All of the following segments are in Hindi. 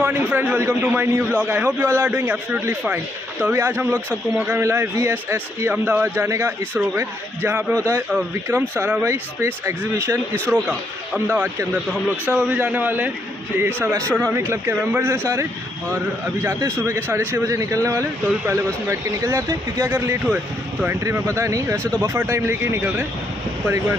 Morning friends welcome to my new blog I hope you all are doing absolutely fine तो अभी आज हम लोग सबको मौका मिला है V S S E Ahmedabad जाने का इसरो पे जहाँ पे होता है Vikram Sarabhai space exhibition ISRO का अहमदाबाद के अंदर। तो हम लोग सब अभी जाने वाले हैं। ये सब एस्ट्रोनॉमी क्लब के मेंबर्स हैं सारे। और अभी जाते हैं, सुबह के साढ़े छः बजे निकलने वाले। तो अभी पहले बस में बैठ के निकल जाते हैं, क्योंकि अगर लेट हुए तो एंट्री में पता नहीं। वैसे तो बफर टाइम लेके ही निकल रहे पर एक बार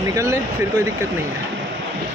निकल ले, फिर कोई दिक्कत नहीं है।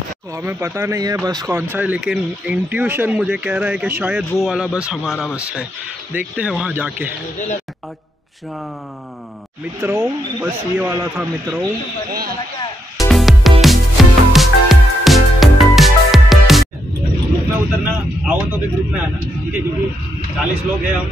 तो हमें पता नहीं है बस कौन सा है लेकिन इंट्यूशन मुझे कह रहा है कि शायद वो वाला बस हमारा बस है। देखते हैं वहाँ जाके। अच्छा। मित्रों बस ये वाला था मित्रों। ग्रुप में उतरना आओ तो भी ग्रुप में आना। ठीक है क्योंकि चालीस लोग हैं हम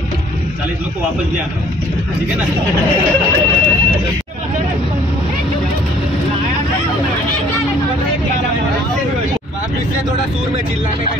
चालीस लोग को वापस भी आना। ठीक है ना? इसलिए थोड़ा सूर में चिल्लाने का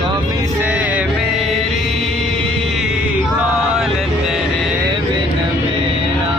कमी से मेरी कॉल तेरे बिन मेरा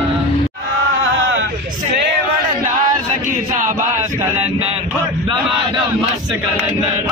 सेवनदार सखी कलंदर। दमादम मस्त कलंदर।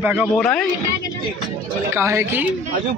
का पैकअप हो रहा है। काहे की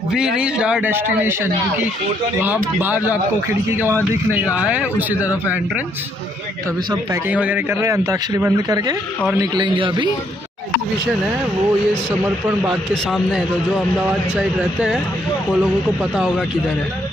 वी रीच आर डेस्टिनेशन क्योंकि वहाँ बाहर जो आपको खिड़की के वहाँ दिख नहीं रहा है, उसी तरफ़ एंट्रेंस तो अभी सब पैकिंग वगैरह कर रहे हैं, अंताक्षरी बंद करके, और निकलेंगे अभी। एग्जीबिशन है, वो ये समर्पण बाग के सामने है तो जो अहमदाबाद साइड रहते हैं, वो लोगों को पता होगा किधर है।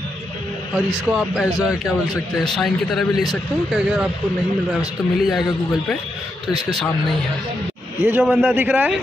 और इसको आप एज अ क्या बोल सकते हैं साइन की तरह भी ले सकते हो, कि अगर आपको नहीं मिल रहा है, वैसे तो मिल ही जाएगा गूगल पे तो इसके सामने ही है। ये जो बंदा दिख रहा है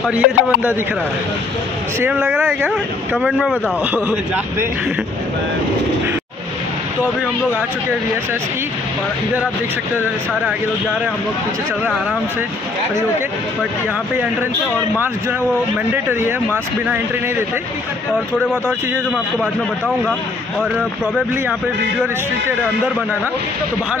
और ये जो बंदा दिख रहा है। सेम लग रहा है क्या? कमेंट में बताओ। तो अभी हम लोग आ चुके हैं वी एस एस की। और इधर आप देख सकते हो, सारे आगे लोग जा रहे हैं, हम लोग पीछे चल रहे हैं, आराम से फ्री होके। बट यहाँ पे एंट्रेंस है और मास्क जो है वो मैंडेटरी है मास्क बिना एंट्री नहीं देते। और थोड़े बहुत और चीज़ें जो मैं आपको बाद में बताऊँगा। और प्रॉबेबली यहाँ पे वीडियो रिस्ट्रिक्टेड अंदर बनाना। तो बाहर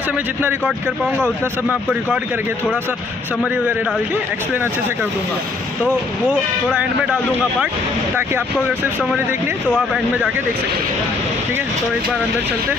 से मैं जितना रिकॉर्ड कर पाऊँगा, उतना सब मैं आपको रिकॉर्ड करके थोड़ा सा समरी वगैरह डाल के एक्सप्लेन अच्छे से कर दूँगा। तो वो थोड़ा एंड में डाल दूँगा पार्ट ताकि आपको अगर सिर्फ़ समरी देखनी है तो आप एंड में जाके देख सकते हो। ठीक है? तो एक बार अंदर चलते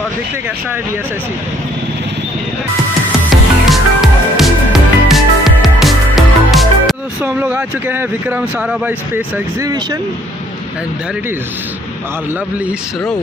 और देखते कैसा है वी एस एस दोस्तों, हम लोग आ चुके हैं Vikram Sarabhai space exhibition and that it is are lovely ISRO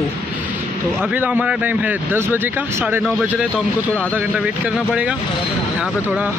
तो अभी तो हमारा टाइम है दस बजे का, साढ़े नौ बज रहे तो हमको थोड़ा आधा घंटा वेट करना पड़ेगा। यहाँ पे थोड़ा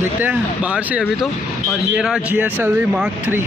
देखते हैं, बाहर से अभी तो। और ये रहा G S L V mark three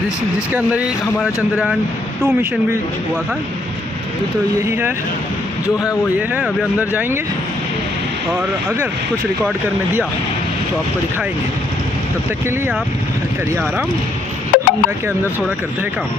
जिस, जिसके अंदर ही हमारा चंद्रयान टू मिशन भी हुआ था। अभी तो यही है, जो है वो ये है, अभी अंदर जाएँगे। और अगर कुछ रिकॉर्ड करने दिया तो आपको दिखाएँगे। तब तक के लिए आप करिए आराम, हम जाके अंदर थोड़ा करते हैं काम।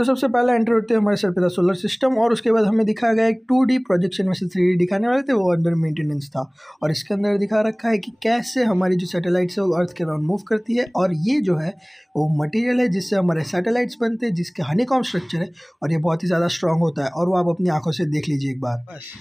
तो सबसे पहला एंटर होते हैं हमारे सर पे था सोलर सिस्टम और उसके बाद हमें दिखाया गया एक टू डी प्रोजेक्शन में से थ्री डी दिखाने वाले थे, वो अंडर मेंटेनेंस था। और इसके अंदर दिखा रखा है कि कैसे हमारी जो सैटेलाइट्स है वो अर्थ के अराउंड मूव करती है और ये जो है, वो मटेरियल है जिससे हमारे सैटेलाइट्स बनते हैं, जिसके हनीकॉम स्ट्रक्चर है और ये बहुत ही ज़्यादा स्ट्रांग होता है। और वो आप अपनी आँखों से देख लीजिए एक बार। बस।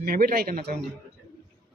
मैं भी ट्राई करना चाहूँगी।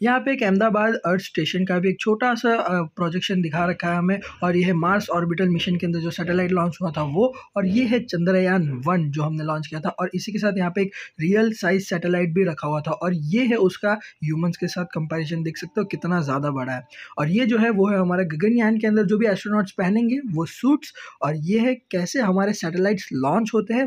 यहाँ पे एक अहमदाबाद अर्थ स्टेशन का भी एक छोटा सा प्रोजेक्शन दिखा रखा है हमें और ये है मार्स ऑर्बिटल मिशन के अंदर जो सैटेलाइट लॉन्च हुआ था वो और ये है चंद्रयान वन जो हमने लॉन्च किया था और इसी के साथ यहाँ पे एक रियल साइज़ सैटेलाइट भी रखा हुआ था और ये है उसका ह्यूमंस के साथ कंपेरिजन देख सकते हो कितना ज़्यादा बड़ा है। और ये जो है वो है हमारे गगनयान के अंदर जो भी एस्ट्रोनॉट्स पहनेंगे वो सूट्स और ये है कैसे हमारे सैटेलाइट्स लॉन्च होते हैं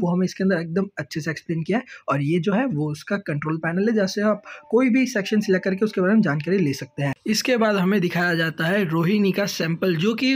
वो हमें इसके अंदर एकदम अच्छे से एक्सप्लेन किया है और ये जो है वो उसका कंट्रोल पैनल है जैसे आप। कोई भी सेक्शन सिलेक्ट करके बारे में जानकारी ले सकते हैं। इसके बाद हमें दिखाया जाता है रोहिणी का सैंपल, जो कि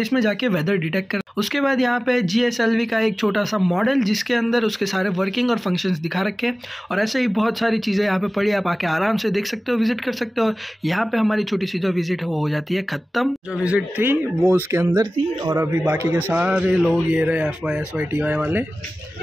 इसमें जाके वेदर डिटेक्ट कर, उसके बाद यहाँ पे जीएसएलवी का एक छोटा सा मॉडल जिसके अंदर उसके सारे वर्किंग और फ़ंक्शंस दिखा रखे हैं। और ऐसे ही बहुत सारी चीज़ें यहाँ पे पड़ी आप आके आराम से देख सकते हो विज़िट कर सकते हो। और यहाँ पे हमारी छोटी सी जो विज़िट है, वो हो जाती है ख़त्म। जो विज़िट थी, वो उसके अंदर थी, और अभी बाकी के सारे लोग ये रहे F Y S Y T Y वाले।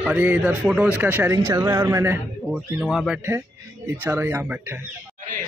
और ये इधर फ़ोटोज़ का शेयरिंग चल रहा है, और मैंने वो तीनों वहाँ बैठे। ये यहाँ बैठे हैं।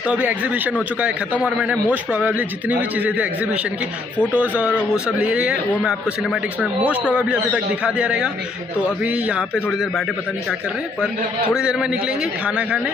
तो अभी एग्जीबिशन हो चुका है, ख़त्म, और मैंने मोस्ट प्रोबेबली जितनी भी चीज़ें थी एग्जीबिशन की फ़ोटोज़ और वो सब ले रही है, वो मैं आपको सिनेमैटिक्स में मोस्ट प्रोबेबली अभी तक दिखा दिया रहेगा। तो अभी यहाँ पे थोड़ी देर बैठे, पता नहीं क्या कर रहे हैं, पर थोड़ी देर में निकलेंगे खाना खाने।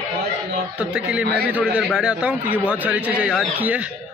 तब तक के लिए मैं भी थोड़ी देर बैठ आता हूँ, क्योंकि बहुत सारी चीज़ें याद की है।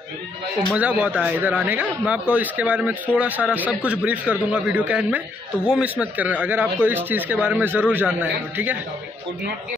तो मज़ा बहुत आया इधर आने का। मैं आपको इसके बारे में थोड़ा सारा सब कुछ ब्रीफ कर दूँगा वीडियो के एंड में तो वो मिस मत कर रहे अगर आपको इस चीज़ के बारे में ज़रूर जानना है तो ठीक है?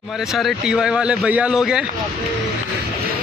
हमारे सारे टी वाई वाले भैया लोग हैं।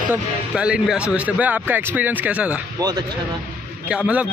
तो पहले इन ब्याह से पूछते भाई आपका एक्सपीरियंस कैसा था? बहुत अच्छा था। क्या मतलब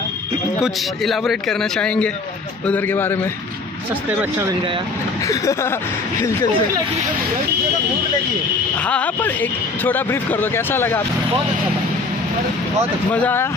कुछ इलाबोरेट करना चाहेंगे उधर के बारे में? सस्ते में अच्छा मिल गया। बिल्कुल हाँ हाँ पर एक छोटा ब्रीफ कर दो कैसा लगा आपको? बहुत अच्छा था। बहुत अच्छा मज़ा आया?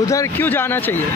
उधर क्यों जाना चाहिए?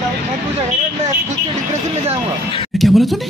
मैं मैं खुद के डिप्रेशन में जाऊँगा क्या बोला तूने?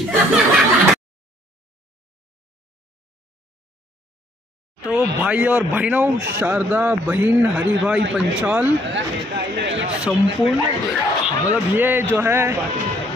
तो भाई और बहनों शारदा बहन हरी भाई पंचाल संपूर्ण मतलब ये जो है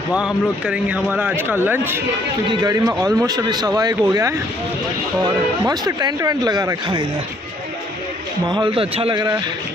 वहाँ हम लोग करेंगे हमारा आज का लंच क्योंकि गाड़ी में ऑलमोस्ट अभी सवा एक हो गया है। और मस्त टेंट वेंट लगा रखा है इधर। माहौल तो अच्छा लग रहा है।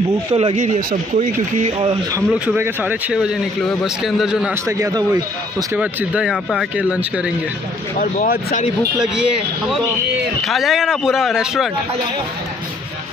भूख तो लगी रही है सबको ही क्योंकि हम लोग सुबह के साढ़े छः बजे निकले हुए बस के अंदर जो नाश्ता किया था वही। उसके बाद सीधा यहाँ पे आके लंच करेंगे। और बहुत सारी भूख लगी है हमको। खा जाएगा ना पूरा रेस्टोरेंट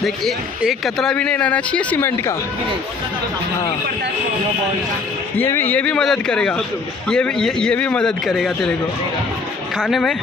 देख ए, एक कतरा भी नहीं रहना चाहिए सीमेंट का। हाँ। ये भी ये भी मदद करेगा। ये भी ये, ये भी मदद करेगा तेरे को। खाने में?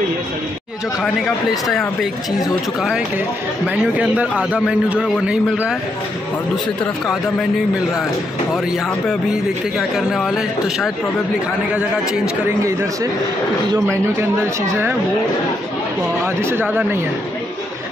ये जो खाने का प्लेस था यहाँ पे एक चीज़ हो चुका है कि मेन्यू के अंदर आधा मेन्यू जो है वो नहीं मिल रहा है और दूसरी तरफ़ का आधा मेन्यू ही मिल रहा है। और यहाँ पे अभी देखते क्या करने वाले तो शायद प्रॉबेबली खाने का जगह चेंज करेंगे इधर से क्योंकि जो मेन्यू के अंदर चीज़ें हैं वो, आधी से ज़्यादा नहीं है।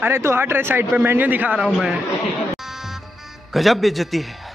अरे तू हट रहे साइड पर मेन्यू दिखा रहा हूँ मैं। गजब बेइज्जती है।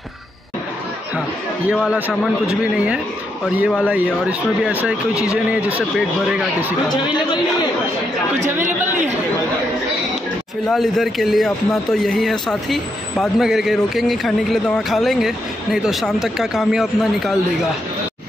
हाँ ये वाला सामान कुछ भी नहीं है और ये वाला ही है। और इसमें भी ऐसा है कोई चीज़ें नहीं है जिससे पेट भरेगा किसी का। अवेलेबल नहीं है। कुछ अवेलेबल नहीं है। फ़िलहाल इधर के लिए अपना तो यही है साथी। बाद में घर के रोकेंगे खाने के लिए दवा खा लेंगे। नहीं तो शाम तक का काम ही अपना निकाल देगा।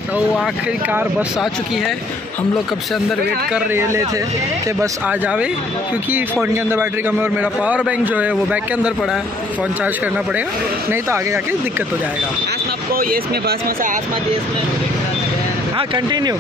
तो आखिरी कार बस आ चुकी है। हम लोग कब से अंदर वेट कर रहे ले थे कि बस आ जावे क्योंकि फ़ोन के अंदर बैटरी कम है और मेरा पावर बैंक जो है वो बैग के अंदर पड़ा है। फ़ोन चार्ज करना पड़ेगा नहीं तो आगे जाके दिक्कत हो जाएगा। आपको ये इसमें से आसमा ये इसमें। हाँ कंटिन्यू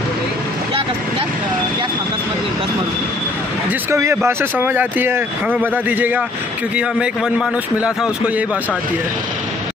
जिसको भी ये भाषा समझ आती है हमें बता दीजिएगा क्योंकि हम एक वन मानुष मिला था उसको यही भाषा आती है।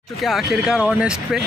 तो क्या आखिरकार ऑनेस्ट पे?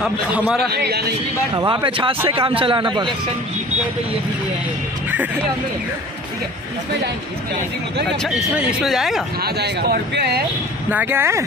अब हमारा वहाँ पे छाछ से काम चलाना पड़। अच्छा इसमें इसमें जाएगा? हाँ जाएगा। स्कॉर्पियो है। ना क्या है?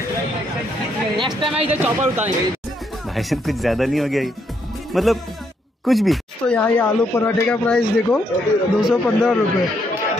नेक्स्ट टाइम इधर चॉपर उतारेंगे। भाई साहब कुछ ज़्यादा नहीं हो गया मतलब कुछ भी। तो यहाँ ये आलू पराठे का प्राइस देखो दो सौ पंद्रह रुपये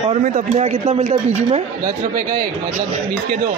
और मित अपने यहाँ कितना मिलता है पीजी में? दस रुपए का एक मतलब बीस के दो।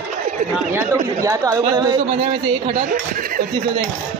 हाँ या तो या तो आलू दो सौ पंद्रह में से एक हटा दो पच्चीस हो जाएँगे।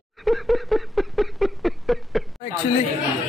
एक्चुअली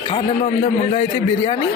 खाने में हमने मंगाई थी बिरयानी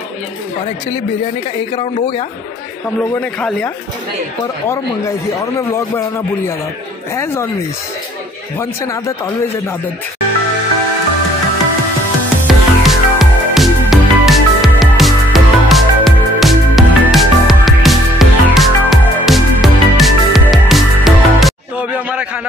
और एक्चुअली बिरयानी का एक राउंड हो गया। हम लोगों ने खा लिया पर और मंगाई थी और मैं ब्लॉग बनाना भूल गया था। एज ऑलवेज वंस एन आदत ऑलवेज एन आदत।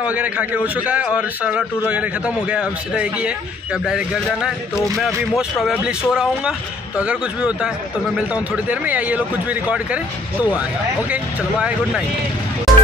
वगैरह खा के हो चुका है और सारा टूर वगैरह ख़त्म हो गया है। अब सीधा एक ही है कि अब डायरेक्ट घर जाना है। तो मैं अभी मोस्ट प्रोबेबली सो रहा हूँ तो अगर कुछ भी होता है तो मैं मिलता हूँ थोड़ी देर में या ये लोग कुछ भी रिकॉर्ड करें तो वो आएगा। ओके चलो आए गुड नाइट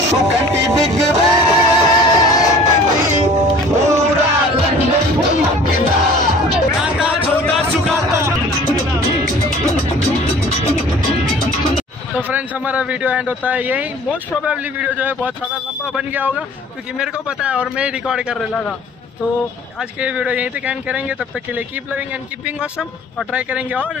तो फ्रेंड्स हमारा वीडियो एंड होता है यही। मोस्ट प्रोबेबली वीडियो जो है बहुत ज़्यादा लंबा बन गया होगा, क्योंकि मेरे को पता है और मैं ही रिकॉर्ड कर रहा था। तो आज के वीडियो यहीं तक एंड करेंगे। तब तक के लिए keep loving and keeping awesome और ट्राई करेंगे और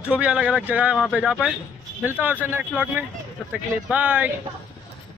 जो भी अलग अलग जगह है वहाँ पे जा पाए। मिलता हूँ आपसे नेक्स्ट ब्लॉग में। तब तक के लिए बाय